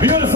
Beautiful.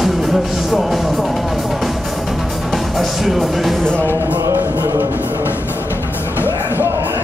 Into the storm. I still be over And holding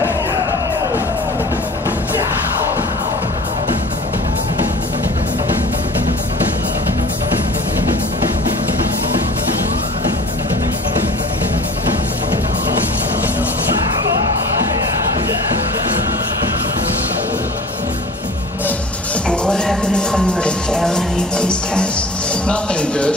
What happened if I were to fail any of these tests? Nothing good.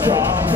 When